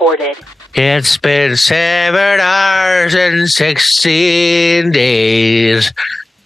recorded. It's been seven hours and 16 days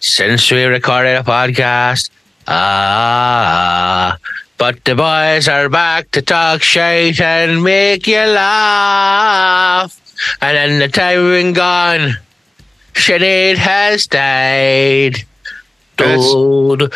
since we recorded a podcast. Ah, but the boys are back to talk shit and make you laugh. And then the time been gone, Sinead has died. Dude,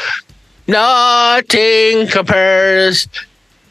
nothing compares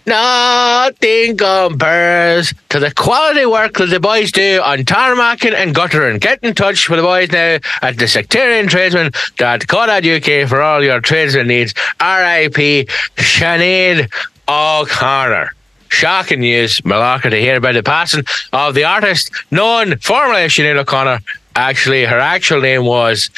Nothing compares to the quality work that the boys do on tarmacking and guttering. Get in touch with the boys now at the sectarian tradesman.co.uk for all your tradesman needs. RIP Sinead O'Connor. Shocking news, Malacca, to hear about the passing of the artist known formerly as Sinead O'Connor. Actually, her actual name was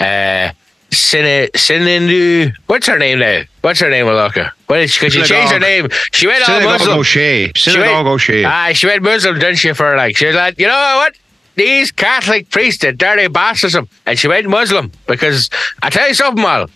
uh, Sin- Sinindu. What's her name now? What's her name, Malacca? What is because she changed her name. She went all Muslim. O'Shea. She O'Shea. Aye, she went Muslim, didn't she? For like, she was like, you know what? These Catholic priests are dirty bastards, and she went Muslim because I tell you something, Mal.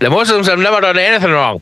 The Muslims have never done anything wrong.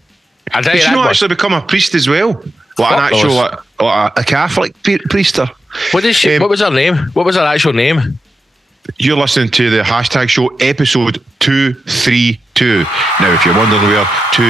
I'll tell Did you you much. actually become a priest as well? Like an actual, those. like, like a, a Catholic priester. What is she? Um, what was her name? What was her actual name? You're listening to the hashtag show episode 232. Now, if you're wondering where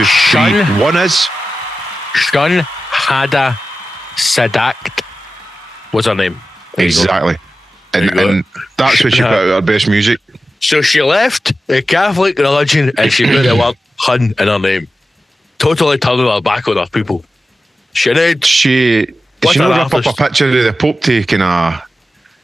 Shun. 231 is, Shun Hada Sadakt was her name. There exactly. And, and that's when she put out her best music. So she left the Catholic religion and she put the word hun in her name. Totally turning her back on her people. She did. She, did she not rip up a picture of the Pope taking a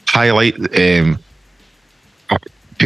highlight um,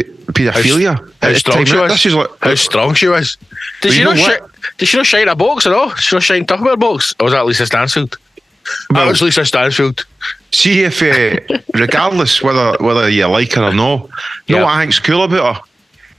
paedophilia? How at the strong she was. This is like, How strong she was. Did she you not know shi- did she not shine a box at all? Did she not shine Tupperware box? Or was that Lisa Stansfield? that was Lisa Stansfield. See if, uh, regardless whether whether you like her or no, you Yeah. know what I think's cool about her?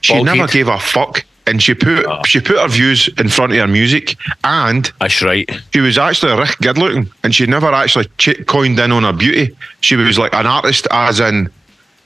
She Bulkhead. never gave a fuck, and she put Oh. she put her views in front of her music, and That's right. she was actually rick good looking, and she never actually ch- coined in on her beauty. She was like an artist, as in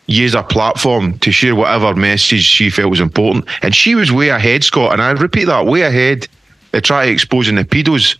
use a platform to share whatever message she felt was important, and she was way ahead, Scott. And I repeat that, way ahead. They try exposing the pedos.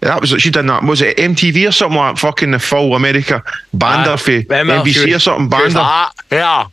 That was what she done that. Was it MTV or something like fucking the full America banned her for NBC was- or something she banned her. Yeah.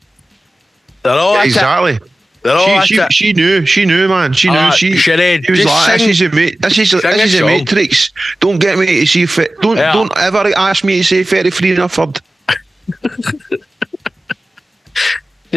They're all it. Exactly. They're all She, she, it. she knew, she knew, man. She knew. Ah, she, Sinead, she was just like, sing- "This is a, this is, this is a matrix. Don't get me to say fit. Don't, Yeah. don't ever ask me to say thirty-three and a third."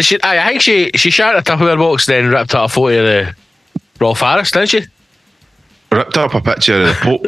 She, I think she she shot a Tupperware box, then ripped out a photo of the Rolf Harris, didn't she? Ripped up a picture of the Pope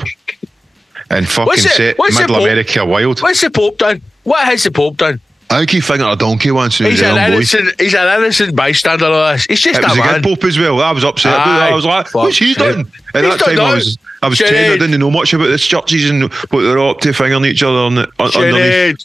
and fucking What's it- set what's Middle Pope- America wild. What's the Pope done? What has the Pope done? I keep thinking a donkey once He's an own boy. innocent. He's an innocent bystander. Of this. He's just It a was a man. good Pope as well. I was upset. Aye. I was like, what's he done? At He's that done time, I was, I was Sinead. 10. I didn't know much about the churches and what they're up to, fingering each other on the, on, underneath.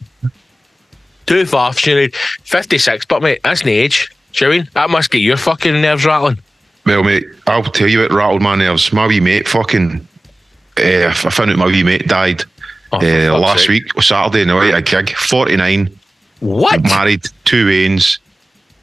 Too far, Sinead. 56, but mate, that's the age. Do you know I mean? That must get your fucking nerves rattling. Well, mate, I'll tell you what rattled my nerves. My wee mate fucking. Uh, I found out my wee mate died Oh, uh, last sake. week, Saturday night, a gig. 49, What? married, two wains.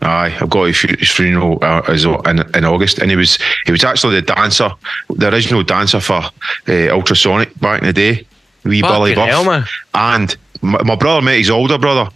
Aye, I've got his fu- his funeral uh, in, in August, and he was he was actually the dancer, the original dancer for uh, Ultrasonic back in the day. Wee Billy Fucking Buff, hell, and my, my brother met his older brother,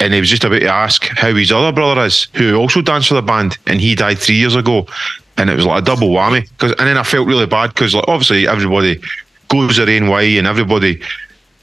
and he was just about to ask how his other brother is, who also danced for the band, and he died three years ago, and it was like a double whammy. Cause, and then I felt really bad because like obviously everybody goes their own way, and everybody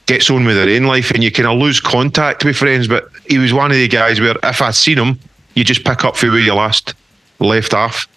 gets on with their own life, and you kind of lose contact with friends. But he was one of the guys where if I'd seen him, you just pick up for where you last left off.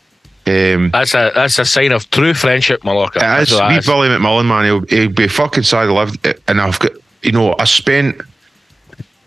Um, That's a that's a sign of true friendship, Malacca. That's it's what that wee is. Billy McMullen, man. He'll, he'll be fucking sad to live. And I've got, you know, I spent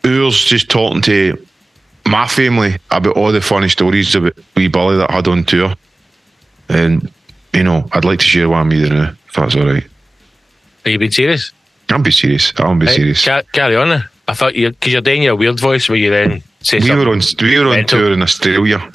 hours just talking to my family about all the funny stories about wee Billy that I had on tour. And, you know, I'd like to share one with you now, if that's all right. Are you being serious? I'm being serious. I'm be Hey, serious. ca- carry on. then. I thought you because you're doing your weird voice where you then say We were on we were on mental. tour in Australia,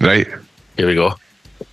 right? Here we go.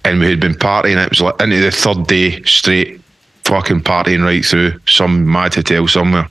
and we had been partying. It was like into the third day straight, fucking partying right through some mad hotel somewhere.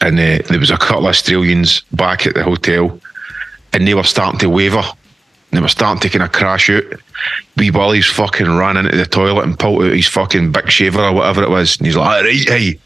And uh, there was a couple of Australians back at the hotel, and they were starting to waver. They were starting to kind of crash out. Wee Wally's fucking ran into the toilet and pulled out his fucking big shaver or whatever it was. And he's like, all right, hey.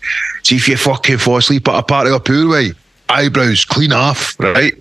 See if you fucking fall asleep at a party or pool, right? Eyebrows clean off, right?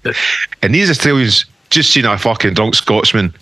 and these Australians just seen a fucking drunk Scotsman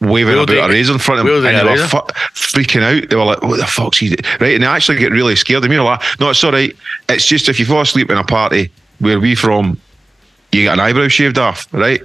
waving Wielding- about a razor in front of them, and they were fu- freaking out. They were like, "What the fuck's he?" do-" Right, and they actually get really scared of me. Like, no, it's all right. It's just if you fall asleep in a party where we from, you get an eyebrow shaved off, right?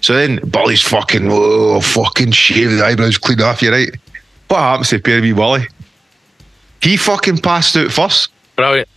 So then Bully's fucking, oh, fucking shave the eyebrows clean off, you right? What happens to Perry Bully? He fucking passed out first. Brilliant.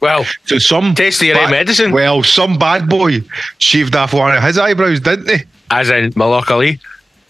Well, So some Taste the right bad- medicine. Well, some bad boy shaved off one of his eyebrows, didn't he? as in Malak Ali.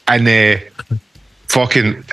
And uh, fucking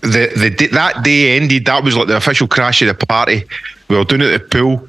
the the that day ended. That was like the official crash of the party. We were doing it at the pool.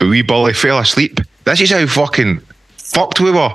A wee bully fell asleep. This is how fucking fucked we were.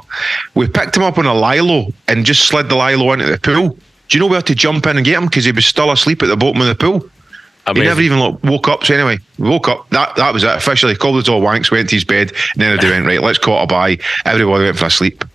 We picked him up on a lilo and just slid the lilo into the pool. Do you know where to jump in and get him? Because he was still asleep at the bottom of the pool. He never even like, woke up. So anyway, woke up. That that was it. Officially called us all wanks. Went to his bed, and then they went right. Let's call it a bye. Everybody went for a sleep.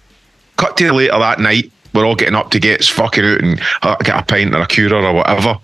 Cut to later that night. We're all getting up to get fucking out and uh, get a pint or a cura or whatever.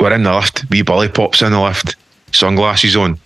We're in the lift. Wee Bully pops in the lift, sunglasses on,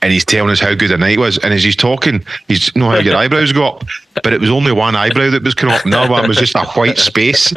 and he's telling us how good the night was. And as he's talking, he's know how your eyebrows go up, but it was only one eyebrow that was coming up. Another one was just a white space,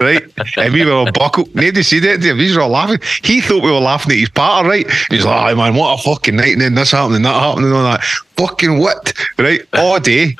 right? And we were all buckled. Nobody said to him. These were all laughing. He thought we were laughing at his partner, right? He's like, "Aye, man, what a fucking night!" And then this happened and that happened and all that. Fucking what? Right? All day.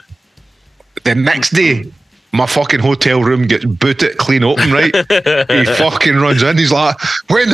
The next day, my fucking hotel room gets booted clean open, right? he fucking runs in. He's like, when.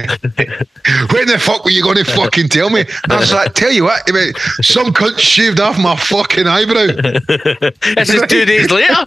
When the fuck were you going to fucking tell me? I was like, tell you what, mate, some cunt shaved off my fucking eyebrow. This is two days later.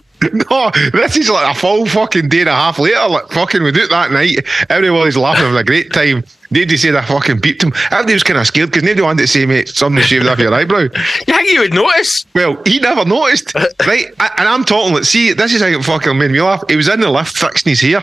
No, this is like a full fucking day and a half later. Like fucking, we do it that night. Everybody's laughing, having a great time. Nobody said I fucking beeped him. Everybody was kind of scared because nobody wanted to say, mate, somebody shaved off your eyebrow. You think you would notice? Well, he never noticed, right? A- And I'm talking like, see, this is how it fucking made me laugh. He was in the lift fixing his hair.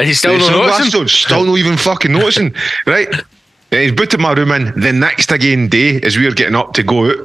And he's still not noticing. Still not even fucking noticing, right? And he's booted my room in. The next again day, as we were getting up to go out,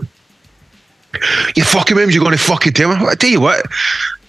you fucking memes, you're going to fucking tell me. I tell you what,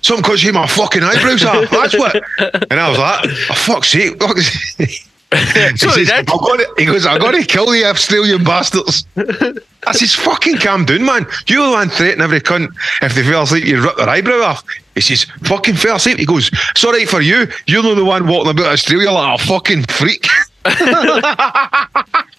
some cause you my fucking eyebrows are. That's what. And I was like, oh, fuck's sake. fuck's sake." He, says, "I've got to, he goes, I've got to kill the Australian bastards. I says, fucking calm down, man. You're the one threatening every cunt. If they fell asleep, you rip their eyebrow off. He says, fucking fell asleep. He goes, it's all right for you. You're not the one walking about Australia like a fucking freak.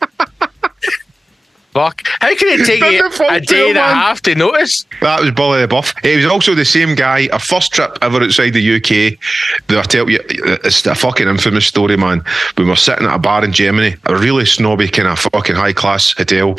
Fuck. How can it take you a day and a half to notice? That was Bully the Buff. He was also the same guy. A first trip ever outside the UK. But I tell you, it's a fucking infamous story, man. We were sitting at a bar in Germany, a really snobby kind of fucking high class hotel.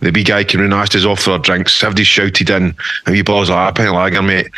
The big guy came in and asked us off for our drinks. Everybody shouted in, and we boys like, a pint of lager, mate.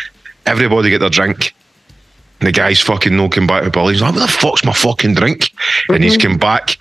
Everybody get their drink. And the guy's fucking no come back to Bully. He's like, what the fuck's my fucking drink? And he's mm-hmm. come back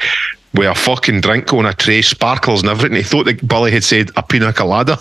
with a fucking drink on a tray, sparkles and everything. He thought the Billy had said a pina colada.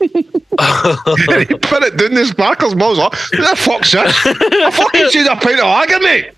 and he put it down the sparkles. Was like, what the fuck's this? I fucking said a pint of lager, mate.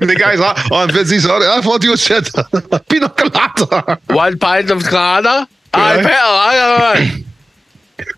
and the guy's like, oh, I'm busy, sorry. I thought you said a pina colada. One pint of Canada. I Yeah. I man.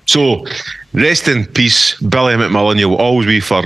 So, rest in peace, Billy McMillan. You'll always be for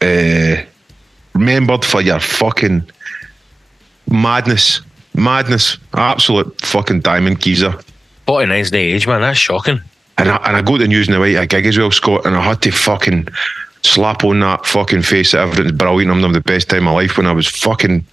uh, remembered for your fucking madness, madness, absolute fucking diamond geezer. 49's the age, man. That's shocking. And I, and I got the news in the way at a gig as well, Scott, and I had to fucking slap on that fucking face that everything's brilliant. I'm having the best time of my life when I was fucking,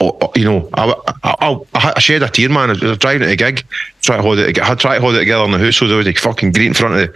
oh, oh, you know, I, I, I, I shed a tear, man. I was driving to a gig, trying to hold it, I tried to hold it together in the house, so I was like fucking great in front of the,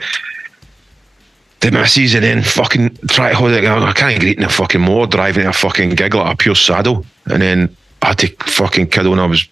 the missus, and then fucking try to hold it together. I can't greet in a fucking more driving a fucking gig like a pure saddle, and then I had to fucking kiddo, and I was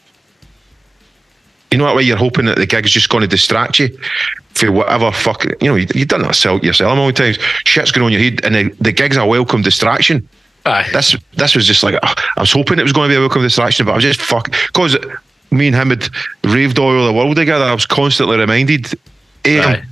you know that way you're hoping that the gig's just going to distract you for whatever fucking you know you, you've done that yourself yourself a million times shit's going on your head and the, the gig's a welcome distraction Aye. this this was just like I was hoping it was going to be a welcome distraction but I was just fuck because me and him had raved all over the world together I was constantly reminded. Eh, Aye.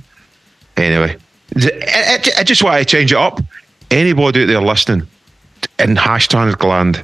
anyway I, I- I just want to change it up anybody out there listening in hashtag gland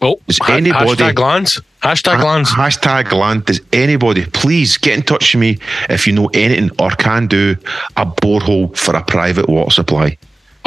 Oh, ha- anybody- hashtag glands. Hashtag Ha- Hashtag land. Does anybody please get in touch with me if you know anything or can do a borehole for a private water supply?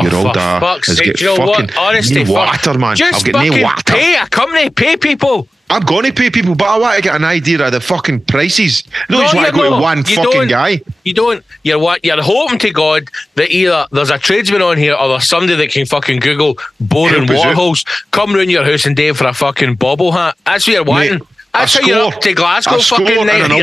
Oh, your old For dad fuck's has sake, you fucking what? Honestly, no fuck. water, man. Just got no fucking water. pay a company, pay people. I'm going to pay people, but I want to get an idea of the fucking prices. No, you just want to go to not. one You fucking don't. guy. You don't. You're what? You're hoping to God that either there's a tradesman on here or there's somebody that can fucking Google boring Help water out. come round your house and day for a fucking bobble hat. That's what you're wanting. Mate, How you're score- up to Glasgow a score fucking and night. an You're a-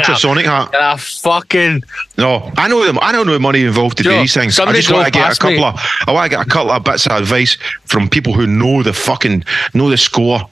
ultrasonic hat. a fucking. No, I know them. I don't know the money involved to do these things. I just want to get a past me. couple of. I want to get a couple of bits of advice from people who know the fucking know the score.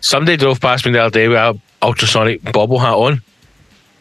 Somebody drove past me the other day with an ultrasonic bobble hat on,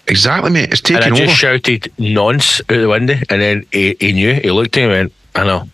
Exactly, mate. It's taken and I just over. shouted nonce out the window, and then he, he knew. He looked at me and went, "I know."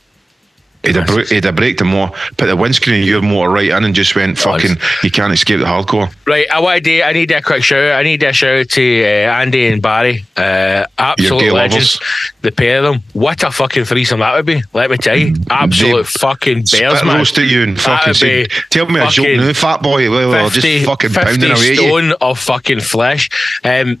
He'd have, br- he'd have braked the more, put the windscreen of your motor right in, and just went fucking. You can't escape the hardcore. Right, I want to. I need a quick shout. out. I need a shout out to uh, Andy and Barry. Uh, absolute legends. lovers. The pair of them. What a fucking threesome that would be. Let me tell you, absolute They fucking bears, man. roast at you and fucking say, "Tell me a joke now, fat boy." Well, well, just fucking 50 pounding away stone of fucking flesh. Um,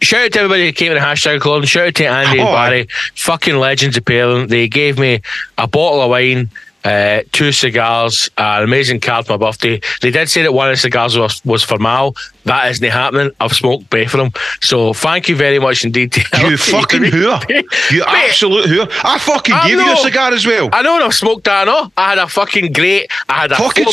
shout out to everybody who came in the hashtag club. Shout out to Andy oh, and Oh, Barry. Fucking legends of them. They gave me a bottle of wine. Uh, two cigars, uh, an amazing card for my birthday. They did say that one of the cigars was, was for Mal. That isn't happening. I've smoked both of them. So thank you very much indeed. You fucking whore. You Mate, absolute whoor. I fucking I gave you a cigar as well. I know I've smoked that, no? I had a fucking great. I had a fucking full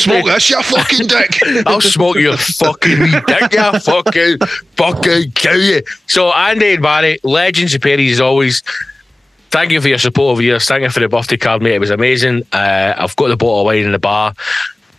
smoke this, you fucking dick. I'll smoke your fucking dick, you fucking fucking kill you. So Andy and Barry, legends of Perry as always. Thank you for your support over the years. Thank you for the birthday card, mate. It was amazing. Uh, I've got the bottle of wine in the bar.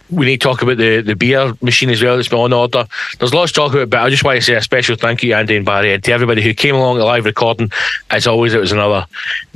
We need to talk about the, the beer machine as well that's been on order. There's lots to talk about, but I just want to say a special thank you, Andy and Barry, and to everybody who came along to the live recording. As always, it was another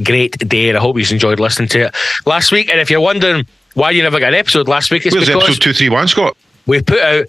great day, and I hope you enjoyed listening to it last week. And if you're wondering why you never got an episode last week, it's Where's because episode two three one, Scott? we put out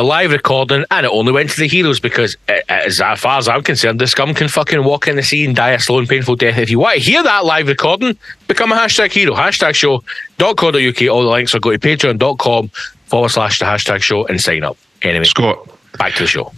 the live recording and it only went to the heroes because uh, as far as I'm concerned the scum can fucking walk in the sea and die a slow and painful death. If you want to hear that live recording become a hashtag hero. Hashtag show.co.uk all the links are go to patreon.com forward slash the hashtag show and sign up. Anyway Scott, back to the show.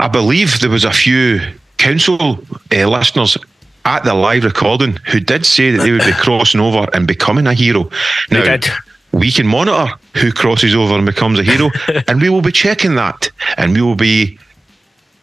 I believe there was a few council uh, listeners at the live recording who did say that they would be crossing over and becoming a hero. They did. We can monitor who crosses over and becomes a hero, and we will be checking that, and we will be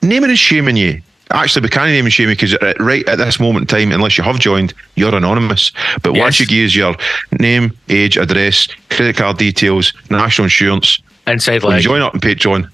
naming and shaming you. Actually, we can't name and shame you because right at this moment in time, unless you have joined, you're anonymous. But once you give us your name, age, address, credit card details, national insurance, inside leg join up on Patreon,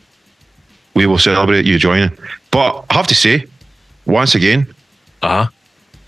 we will celebrate you joining. But I have to say, once again, uh-huh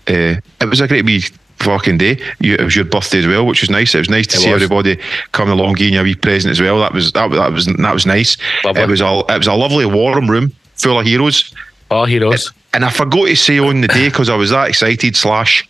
uh, it was a great wee fucking day. You, it was your birthday as well, which was nice. It was nice to It see was. everybody come along, giving you a wee present as well. That was that, was- that was that was nice. Lovely. It was a it was a lovely warm room full of heroes. all heroes And I forgot to say on the day because I was that excited slash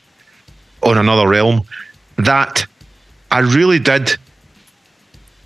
on another realm that I really did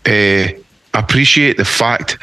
uh, appreciate the fact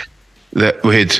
that we had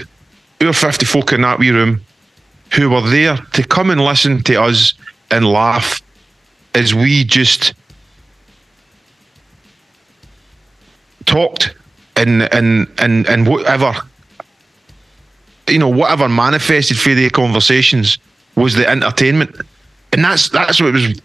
our 50 folk in that wee room who were there to come and listen to us and laugh as we just talked and and and and whatever you know whatever manifested through the conversations was the entertainment. And that's that's what it was.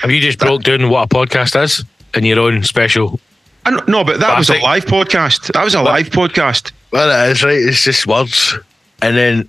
Have you just broke down what a podcast is in your own special? I no but that was a live podcast. That was a live podcast. Well, it is right. It's just words, and then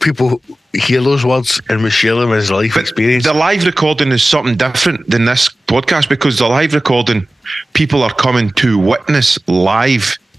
people hear those words and we share them as life experience. the live recording is something different than this podcast because the live recording people are coming to witness live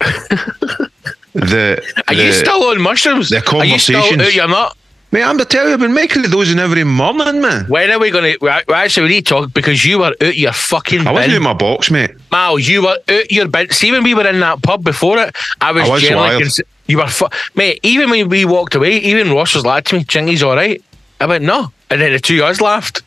the Are you still on mushrooms? the Are you still conversations. out your nut? Mate, I'm to tell you, I've been making those in every morning, man. When are we going to? Actually, we need to talk because you were out your fucking I wasn't in my box, mate. Mal, you were out your bin. See, when we were in that pub before it, I was, I was generally wild. cons- you were, fu- mate. Even when we walked away, even Ross was like to me, "Chingy's all right." I went, "No," and then the two of us laughed.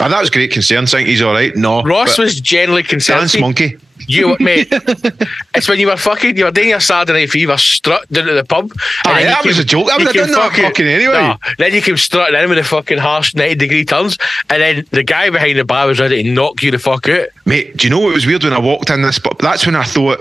Ah, that was great concern. Think he's all right. No, Ross was generally concerned. dance monkey. You, mate, it's when you were fucking, you were doing your Saturday night fever strut down to the pub. and Aye, that was a joke. I you would have came done that fucking anyway. Then you came strutting in with the fucking harsh 90 degree turns, and then the guy behind the bar was ready to knock you the fuck out. Mate, do you know what was weird when I walked in this? But that's when I thought.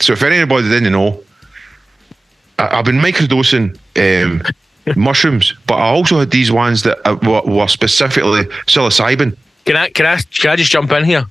So if anybody didn't know, I, I've been microdosing um, mushrooms, but I also had these ones that uh, were, were specifically psilocybin. Can I can I can I just jump in here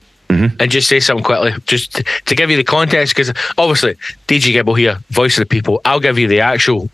and just say something quickly, just to, to give you the context? Because obviously, DJ Gibbo here, voice of the people. I'll give you the actual,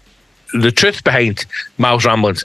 the truth behind Miles' ramblings.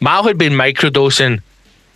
Mal had been microdosing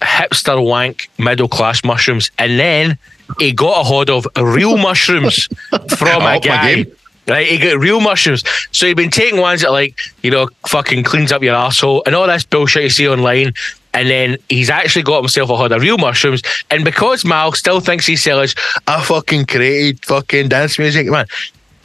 hipster wank middle class mushrooms, and then he got a hold of real mushrooms from a guy. Right, he got real mushrooms. So he'd been taking ones that like, you know, fucking cleans up your asshole and all this bullshit you see online. And then he's actually got himself a hold of real mushrooms. And because Mal still thinks he's selling a fucking created fucking dance music, man.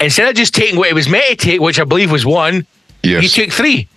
Instead of just taking what he was meant to take, which I believe was one, Yes. you took three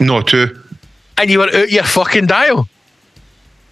No, two. and you were out your fucking dial.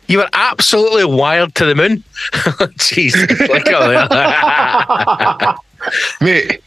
You were absolutely wired to the moon. Jeez. Look at that. Mate,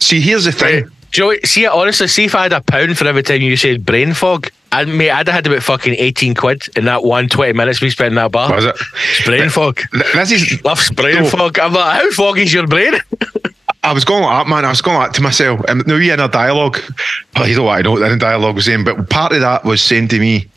see, here's the thing. Joey, see, honestly, see if I had a pound for every time you said brain fog, I'd, mate, I'd have had about fucking 18 quid in that one 20 minutes we spent in that bar. Was it? Brain fog. Th- This is. Loves brain No. fog. I'm like, how foggy's your brain? I was going like that, man. I was going like that to myself. And now you're in a dialogue. Well, you know what I know what the dialogue was saying, but part of that was saying to me,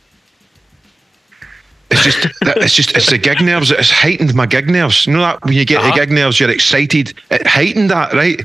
it's just, it's just, it's the gig nerves. It's heightened my gig nerves. You know that when you get Uh-huh. the gig nerves, you're excited. It heightened that, right?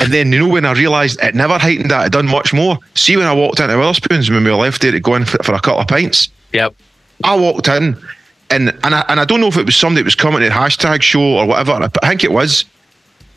And then you know when I realised it never heightened that, it done much more. See when I walked into Wetherspoons when we were left there to go in for, for a couple of pints. yep. I walked in, and and I, and I don't know if it was somebody that was coming to the hashtag show or whatever. But I think it was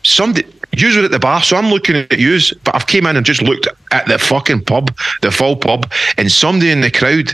somebody. You were at the bar, so I'm looking at yous. But I've came in and just looked at the fucking pub, the full pub, and somebody in the crowd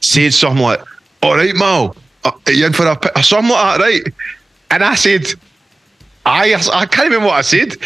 said something like, "All right, Mal, uh, are you in for a pi-" or something like that, right?" And I said, I I can't remember what I said.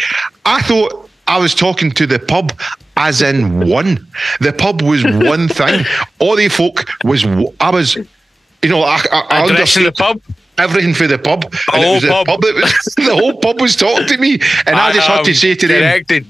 I thought I was talking to the pub as in one. The pub was one thing. All the folk was I was, you know, I, I, I Addressing the pub. everything for the pub. The And it whole pub. that was, the whole pub was talking to me, and I, just had to say to them.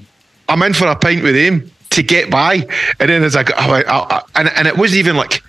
I'm in for a pint with him to get by. And then as I, got- I, I, I and, and it wasn't even like,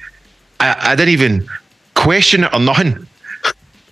I, I didn't even question it or nothing.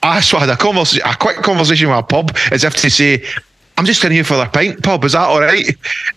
Ah, I just had a conversation, a quick conversation with a pub as if to say, I'm just in here for a pint, pub. Is that all right?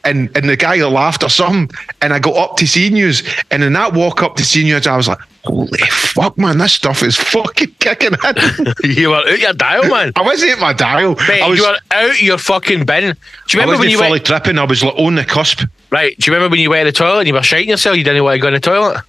And and the guy laughed or something. And I go up to seniors. And in that walk up to seniors, I was like, holy fuck, man, this stuff is fucking kicking in. You were out your dial, man. I wasn't at my dial. Mate, I was, you were out your fucking bin. Do you remember when you fully went? tripping. I was like on the cusp. Right. Do you remember when you went to the toilet and you were shiting yourself? You didn't want to go in the toilet.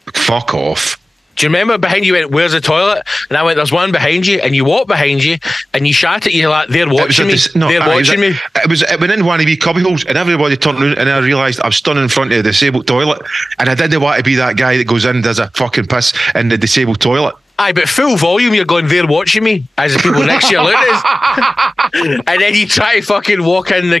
Fuck off. Do you remember behind you went, "Where's the toilet?" And I went, "There's one behind you." And you walked behind you and you shot at you like, "They're watching me. this- no, They're aye, it was watching at- me." Uh, it was it went in one of the cubby holes, and everybody turned around, and I realised I'm standing in front of the disabled toilet, and I didn't want to be that guy that goes in and does a fucking piss in the disabled toilet. Aye, but full volume, you're going, "They're watching me," as the people next to you look and then you try to fucking walk in the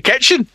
kitchen.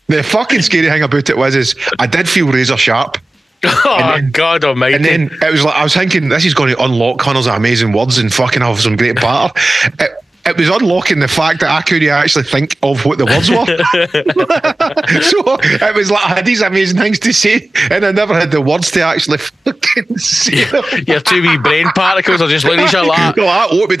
The fucking scary thing about it was is I did feel razor sharp, Oh then- God Almighty! and then it was like I was thinking this is going to unlock Connors amazing words and fucking have some great batter. It, it was unlocking the fact that I couldn't actually think of what the words were. so it was like I had these amazing things to say, and I never had the words to actually fucking say them. your two wee brain particles are just looking at each other like, Well, that what we "What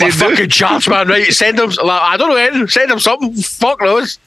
did fucking charts, man, right? Send them, like, I don't know, anything. send them something. Fuck. Get,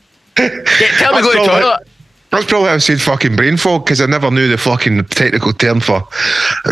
tell me go to the toilet. That's probably why I said fucking brain fog because I never knew the fucking technical term for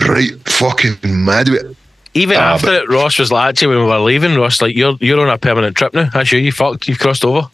right fucking mad with. Even Ah, after it, Ross was like, actually, when we were leaving, Ross, like, you're you're on a permanent trip now. That's you. You fucked. You've crossed over.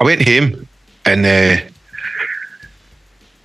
I went home and uh,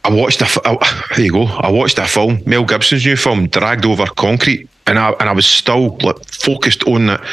I watched a. f- I- There you go. I watched a film, Mel Gibson's new film, Dragged Over Concrete, and I and I was still like focused on the,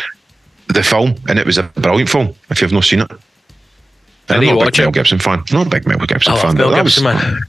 the film, and it was a brilliant film. If you've not seen it, I need to watch Mel. Gibson fan. Not a big Mel Gibson I love fan. Mel Gibson, was- man.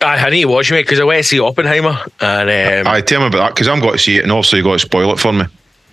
I, I need to watch it because I went to see Oppenheimer, and um, Aye, tell me about that because I'm going to see it, and also you got to spoil it for me.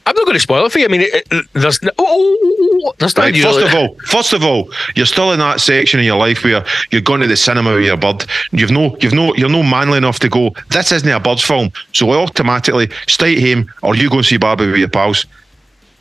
I'm not going to spoil it for you. I mean, it, it, there's no, oh, oh, oh, oh, there's Right, first of all, first of all, you're still in that section of your life where you're going to the cinema with your bird. You've no, you've no, you're no manly enough to go. This isn't a bird's film, so automatically stay at home or you go and see Barbie with your pals.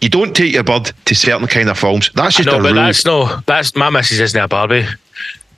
You don't take your bird to certain kind of films. That's I just know, a but rule. that's no. That's my missus isn't a Barbie.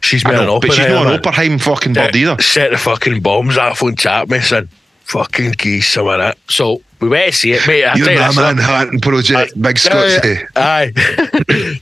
She's I been an but she's not an Oppenheim fucking bird either. Set the fucking bombs off on chat me, son. Fucking geese, some of that. So we went to see it, mate. I You're my Manhattan Project, Big Scots. eh? Aye.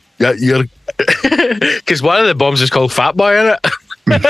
yeah, you're. Because one of the bombs is called Fat Boy in it.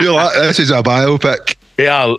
You're like, this is a biopic. Yeah.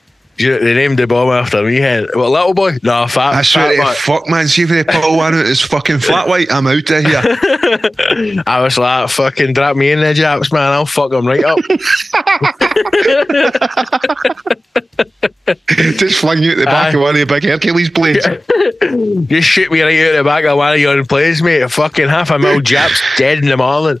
You- They named the bomb after me. Head. What little boy? No, fat. I swear fat to fuck, man. See if they pull one out his fucking flat white, I'm out of here. I was like, fucking drop me in the Japs, man. I'll fuck them right up. Just fling you at the back Aye. of one of the big Hercules blades. Just shoot me right out the back of one of your planes, mate. Fucking half a mil Japs dead in the morning.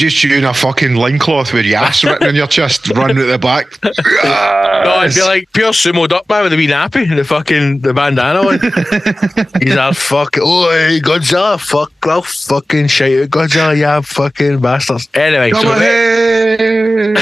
Just you in a fucking line cloth with your ass written on your chest, running at the back. No, I'd be like pure sumoed up man with the wee nappy and the fucking the bandana on. He's all fucking oh hey, Godzilla, fuck I'll fucking shout out Godzilla, yeah, fucking bastards. Anyway, Come so ahead.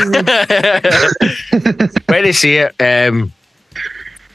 when they see it, um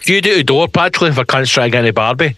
you do the door cunts trying to get into Barbie.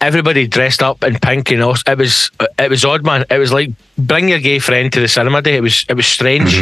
Everybody dressed up in pink and all. It was it was odd, man. It was like bring your gay friend to the cinema day. It was it was strange,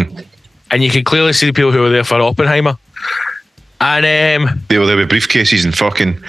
and you could clearly see the people who were there for Oppenheimer. And um, They were there with briefcases and fucking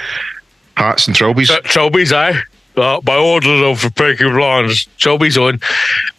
hats and trilbies. Trilby's aye. Uh, by orders of the Peaky Blondes, Trilby's on.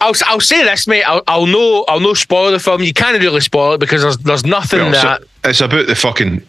I'll I'll say this, mate. I'll I'll no I'll no spoil the film. You can't really spoil it because there's there's nothing Well, that. so it's about the fucking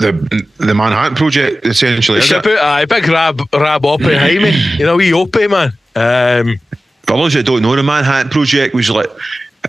the the Manhattan Project essentially. It's about aye, big Rab Rab Oppenheimer. you know, wee Opie man. Um, For those that don't know, the Manhattan Project was like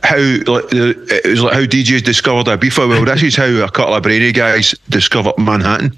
how like the- it was like how DJs discovered Ibiza. Well, this is how a couple of brainy guys discovered Manhattan.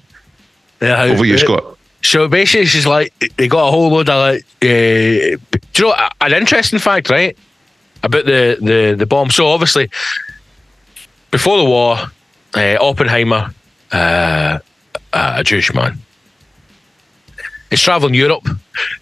yeah, how- Over you, Scott. So basically, it's just like they got a whole load of like. Uh, do you know an interesting fact, right? About the the the bomb. So obviously, before the war, uh, Oppenheimer, uh, a Jewish man, He's traveling Europe,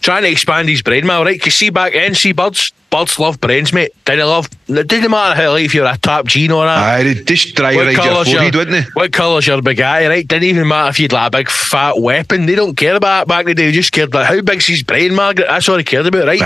trying to expand his brain, man. Right? Because see back then, see birds, birds love brains, mate. Didn't love. It didn't matter how like if you're a top gene or that. Aye, they just dry What ride your colour's forehead, wouldn't they? what colour's your Bugatti, right? Didn't even matter if you'd like a big fat weapon. They don't care about it back in the day. They just cared about how big's his brain, Margaret. That's all they cared about, right?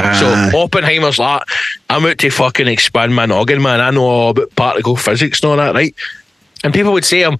So Oppenheimer's like, I'm out to fucking expand my noggin, man. I know all about particle physics and all that, right? And people would say, um,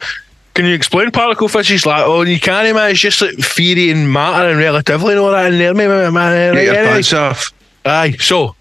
can you explain particle physics? Like, oh, you can't, imagine It's just like theory and matter and relativity and all that in there, man. man your anyway. pants off. Aye, so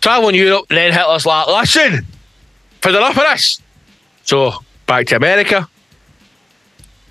traveling Europe, and then Hitler's like, listen, for enough of this. So back to America.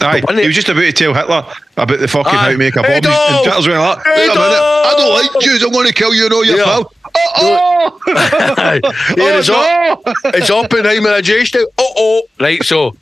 Aye, he was just about to tell Hitler about the fucking how Aye. to make a bomb. Adolf! And Hitler's went like, wait a minute, I don't like! Jews, I'm going to kill you and all your Yeah. pal. Oh, oh! Oh it's, no! Op- it's Oppenheimer adjacent. Oh, oh. Right, so,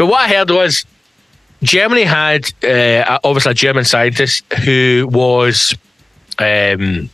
but what I heard was Germany had uh, obviously a German scientist who was. Um,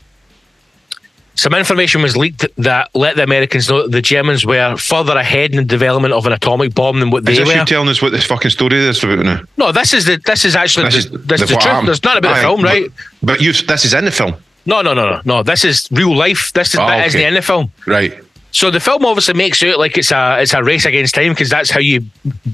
some information was leaked that let the Americans know that the Germans were further ahead in the development of an atomic bomb than what Is they this were. you telling us what this fucking story is about now? No, this is the this is actually This the, is this is the truth. There's not about Aye, the film, but- right? But you, this is in the film, No, no, no, no, no. This is real life. This is Oh, that okay. in the film. right? So the film obviously makes it like it's a it's a race against time because that's how you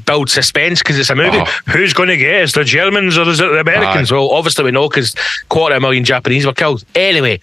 build suspense because it's a movie. Oh. Who's going to guess the Germans or is it the Americans? Aye. Well, obviously we know because quarter of a million Japanese were killed. Anyway,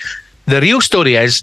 the real story is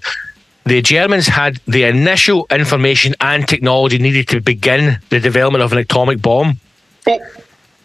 the Germans had the initial information and technology needed to begin the development of an atomic bomb, Oh,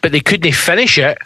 but they couldn't finish it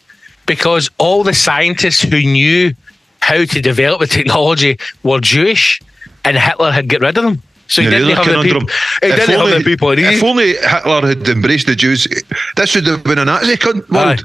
because all the scientists who knew how to develop the technology were Jewish, and Hitler had get rid of them. So he didn't have the people. He If didn't have only- the people. If only Hitler had embraced the Jews, this would have been a Nazi cunt world.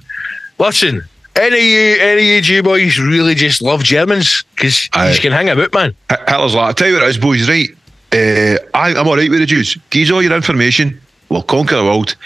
Listen, any of you, any of you Jew boys really just love Germans because you can hang about, man. Hitler's like, I tell you what it is, boys, right? Uh, I, I'm all right with the Jews. Give us all your information, we'll conquer the world,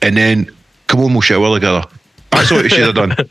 and then come on, we'll shower together. That's what he should have done.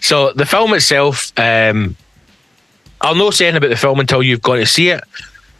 So the film itself, um, I'll not say anything about the film until you've gone to see it.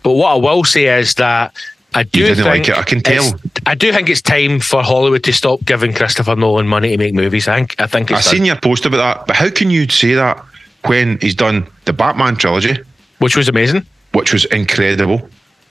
But what I will say is that I do think like it, I can tell. I do think it's time for Hollywood to stop giving Christopher Nolan money to make movies. I think I think I it's seen your post about that, but how can you say that when he's done the Batman trilogy, which was amazing. which was incredible?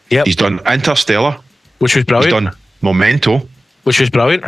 Yep, He's done Interstellar, which was brilliant. he's done Memento, Which was brilliant.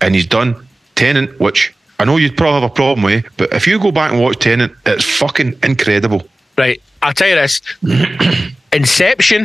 and he's done Tenet, which I know you'd probably have a problem with, but if you go back and watch Tenet, it's fucking incredible. Right, I'll tell you this: Inception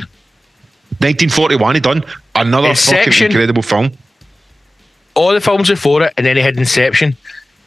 1941, he done another Inception. fucking incredible film. all the films before it, and then he had Inception.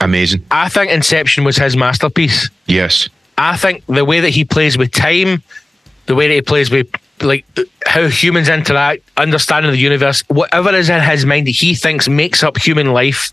Amazing. I think Inception was his masterpiece. Yes. I think the way that he plays with time, the way that he plays with like how humans interact, understanding the universe, whatever is in his mind that he thinks makes up human life,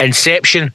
Inception,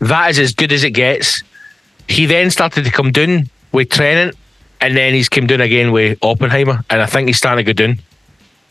that is as good as it gets. He then started to come down with Tenet, and then he's come down again with Oppenheimer, and I think he's starting to go down.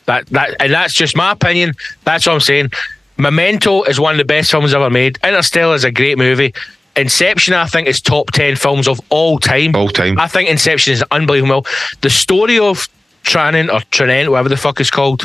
That that and that's just my opinion. That's what I'm saying. Memento is one of the best films ever made. Interstellar is a great movie. Inception, I think, is top ten films of all time. All time. I think Inception is unbelievable. The story of Tranent or Tranent, whatever the fuck it's called,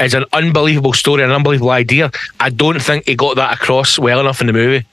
is an unbelievable story, an unbelievable idea. I don't think he got that across well enough in the movie.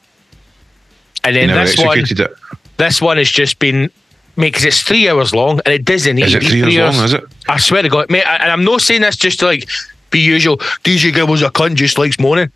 And then Never this one, it. this one has just been, mate, because it's three hours long and it doesn't need Is it be three hours long? Is it? I swear to God, mate, I- and I'm not saying this just to like be usual. DJ Gibbons a cunt just likes moaning.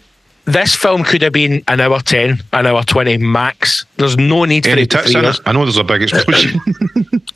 This film could have been an hour ten, an hour twenty max. There's no need for Any it tits three hours. it? I know there's a big explosion.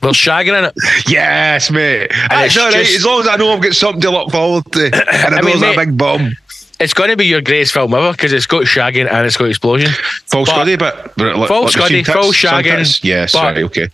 There's shagging in it. yes, mate. It's all right. just- As long as I know I've got something to look forward to. And I, I know mean, there's a big bomb. It's going to be your greatest film ever because it's got shagging and it's got explosion. Full But Scuddy, but, but like, Full like the Scuddy, full shagging. Yes, but- right, okay.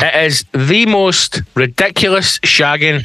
It is the most ridiculous shagging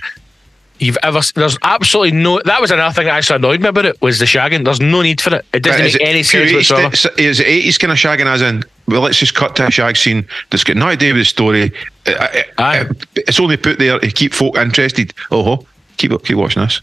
you've ever. There's absolutely no. That was another thing that actually annoyed me about it was the shagging. There's no need for it. It doesn't Is make it any sense 80s whatsoever. Is it 80s kind of shagging, as in, well, let's just cut to a shag scene that's got no idea with the story. Uh, uh, Aye. uh, It's only put there to keep folk interested. Oh, ho. keep up keep watching this.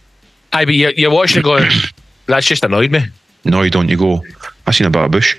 Aye, but you're, you're watching it going. That's just annoyed me. No, you don't. You go. I seen a bit of bush.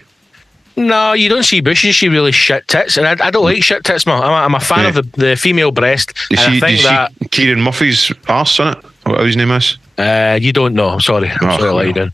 No, you don't see bushes. You see really shit tits, and I, I don't like shit tits, man. I'm a, I'm a fan Yeah. of the, the female breast, You see, I do you that see Kieran Murphy's arse on it? What his name is? uh, you don't know. I'm sorry. I'm Oh, sorry to let you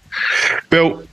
well.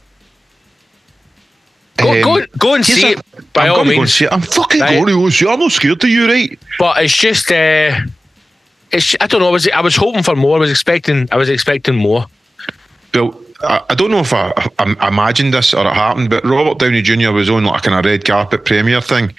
Go, um, go, go and see a- it by I'm all gonna go and see it. I'm fucking Right. going to go see it. I'm not scared to you, right? But it's just, uh, it's. I don't know. I was I was hoping for more. I was expecting. I was expecting more. Well, I, I don't know if I, I, I imagined this or it happened, but Robert Downey Jr. was on like a kind of red carpet premiere thing,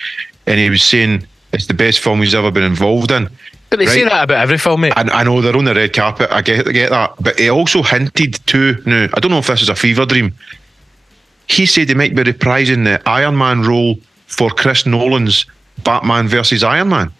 and he was saying it's the best film he's ever been involved in. But they say that about every film, mate. I, I know they're on the red carpet. I get, I get that, but he also hinted to. Now, I don't know if this is a fever dream. He said he might be reprising the Iron Man role for Chris Nolan's Batman versus Iron Man.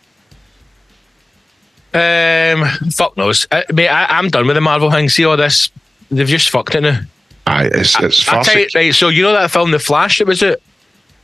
Um, fuck knows. Uh, mate, I, I'm done with the Marvel thing. See all this? They've just fucked it now. Aye, it's it's you, right. So you know that film, The Flash, that was it?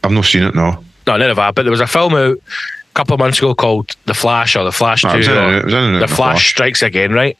I've not seen it. No, No, none of that. But there was a film out a couple of months ago called The Flash or The Flash No, Two. or it, it was in it, the The Flash Flash. Strikes Again, right?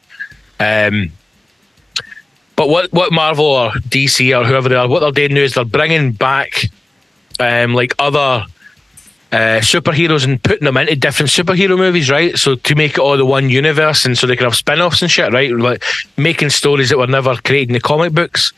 Um, but what what Marvel or DC or whoever they are, what they're doing now is they're bringing back um, like other uh, superheroes and putting them into different superhero movies, right? So to make it all the one universe, and so they can have spin-offs and shit, right? Like making stories that were never created in the comic books.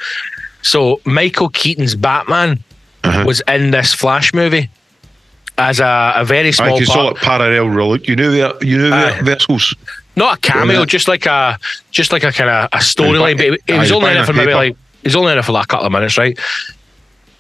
So Michael Keaton's Batman Uh-huh. was in this Flash movie as a, a very small can part, saw it parallel You know the you Aye. the vessels. not a cameo, Yeah. just like a just like a kind of a storyline. But it, it was only in it for maybe like was only in it for like a couple of minutes, right?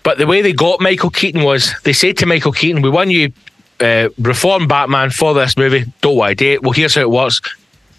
But the way they got Michael Keaton was they said to Michael Keaton, "We want you uh, reform Batman for this movie. Don't worry, date. Well, here's how it works.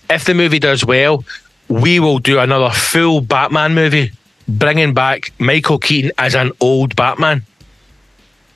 If the movie does well, we will do another full Batman movie, bringing back Michael Keaton as an old Batman.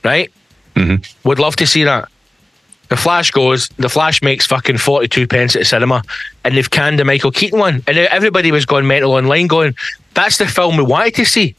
Right? Mhm. Would love to see that. The Flash goes. The Flash makes fucking forty-two pence at the cinema, and they've canned the Michael Keaton one, and everybody was going mental online, going, "That's the film we wanted to see."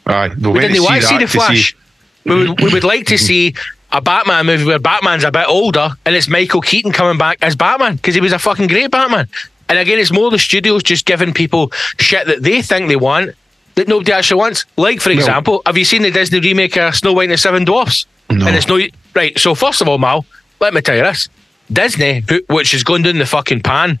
Aye, we didn't want to see the Flash. We, would, we would like to see a Batman movie where Batman's a bit older and it's Michael Keaton coming back as Batman because he was a fucking great Batman. And again, it's more the studios just giving people shit that they think they want that nobody actually wants. Like, for example, have you seen the Disney remake of Snow White and the Seven Dwarfs? No. And it's no right. So first of all, Mal, let me tell you this: Disney, who, which is going down the fucking pan,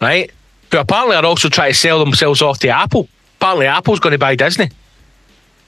right? Who apparently are also trying to sell themselves off to Apple. Apparently, Apple's going to buy Disney.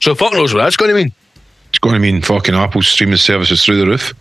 So fuck knows what that's going to mean. It's going to mean fucking Apple's streaming services through the roof.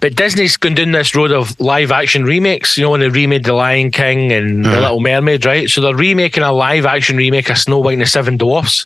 But Disney's gone down this road of live action remakes. You know, when they remade The Lion King and The Uh-huh. Little Mermaid, right? So they're remaking a live action remake of Snow White and the Seven Dwarfs.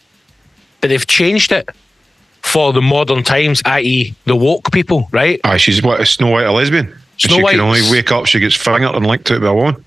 But they've changed it for the modern times, i.e., the woke people, right? Aye, she's what is Snow White a lesbian? Snow she White's- can only wake up, she gets fingered and linked to it by a woman.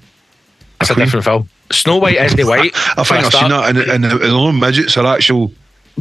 It's a queen. different film. Snow White isn't white. I think I've seen that, and, and, and the little midgets are actual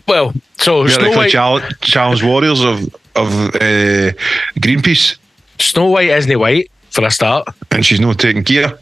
Well, so Snow White, challenge, challenge warriors of of uh, Greenpeace, Snow White isn't white for a start. and she's not taking care.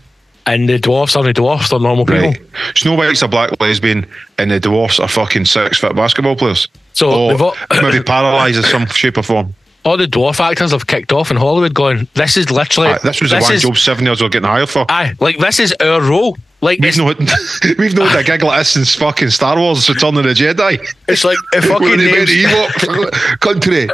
and the dwarfs are the dwarfs; they're normal people. Right. Snow White's a black lesbian, and the dwarfs are fucking six foot basketball players. So or they've maybe paralysed in some shape or form. All the dwarf actors have kicked off in Hollywood, going, "This is literally Aye, this was the one is, Job seven years old getting hired for. Aye, like this is our role. Like We've known we've known a gig like this since fucking Star Wars Return of the Jedi. it's like Where fucking names, Ewok country.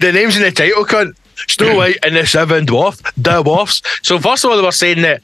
the names in the title, cunt. Snow White and the Seven Dwarf, the dwarfs. So first of all, they were saying that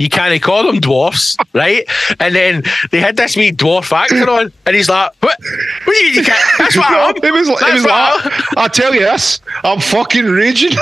you can't call them dwarfs, right? And then they had this wee dwarf actor on, and he's like, "What? What do you mean you can't? That's what I am. It was, it That's was what like, I tell you this, I'm fucking raging.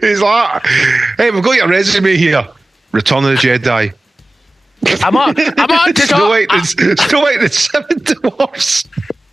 He's like, hey, we've got your resume here. Return of the Jedi. I'm on. I'm ah. on to Snow talk. White, and, Snow White and Seven Dwarfs.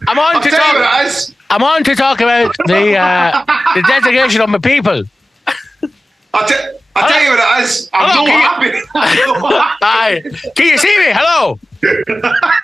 I'm on to Tell you talk. What it is. I'm on to talk about the uh, the designation of my people. I'll tell you what it is. I'm Hello, so happy. I'm so happy. Hi. Can you see me? Hello.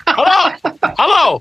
Hello. Hello.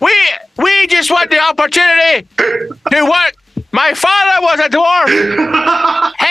We we just want the opportunity to work. My father was a dwarf.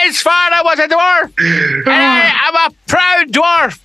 His father was a dwarf. And I am a proud dwarf.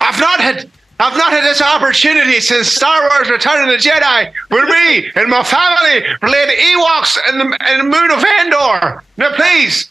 I've not had I've not had this opportunity since Star Wars Return of the Jedi, where me and my family played Ewoks in the, in the moon of Endor. Now, please,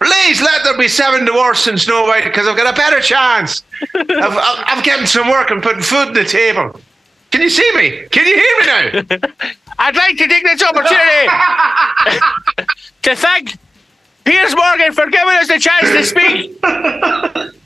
please let there be seven dwarfs in Snow White because I've got a better chance of, of, of getting some work and putting food on the table. Can you see me? Can you hear me now? I'd like to take this opportunity to thank Piers Morgan for giving us the chance to speak.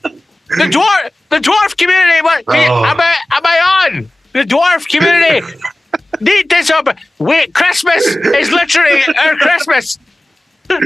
The dwarf, the dwarf community. What? Oh. Am I? Am I on? The dwarf community need this up. Wait, Christmas is literally our Christmas. I've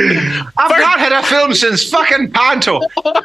not had a film since fucking Panto. Ryan,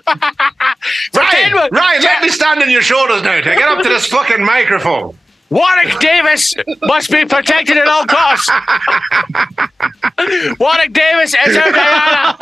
Ryan, Ryan, let me stand on your shoulders now to get up to this fucking microphone. Warwick Davis must be protected at all costs. Warwick Davis is our Diana.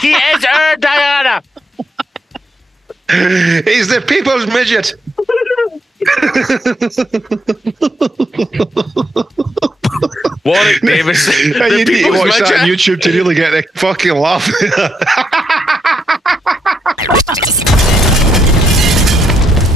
He is our Diana. He's the people's midget. Warwick Davis. the you need to watch midget. that on YouTube to really get the fucking laugh.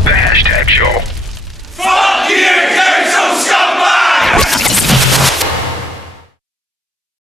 the hashtag show. Fuck you, council scumbag!